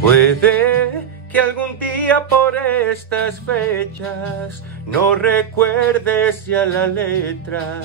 Puede que algún día por estas fechas no recuerdes ya la letra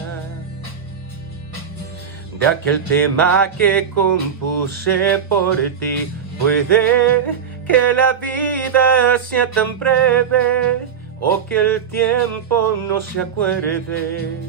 de aquel tema que compuse por ti. Puede que la vida sea tan breve o que el tiempo no se acuerde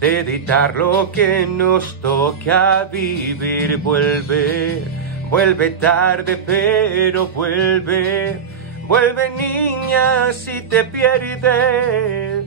de editar lo que nos toca vivir. Vuelve, vuelve tarde, pero vuelve. Vuelve niña si te pierdes.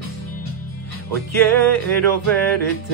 Hoy quiero verte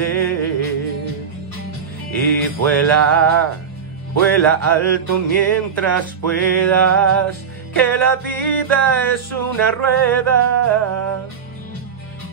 y vuela, vuela alto mientras puedas, que la vida es una rueda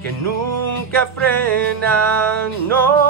que nunca frena, no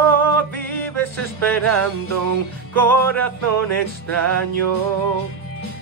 vives esperando un corazón extraño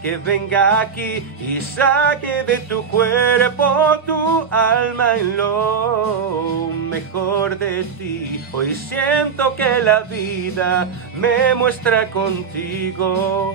que venga aquí y saque de tu cuerpo tu alma en lo mejor de ti. Hoy siento que la vida me muestra contigo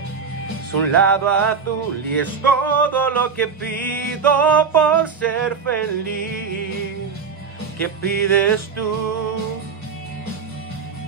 su lado azul y es todo lo que pido por ser feliz. ¿Qué pides tú?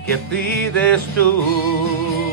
¿Qué pides tú?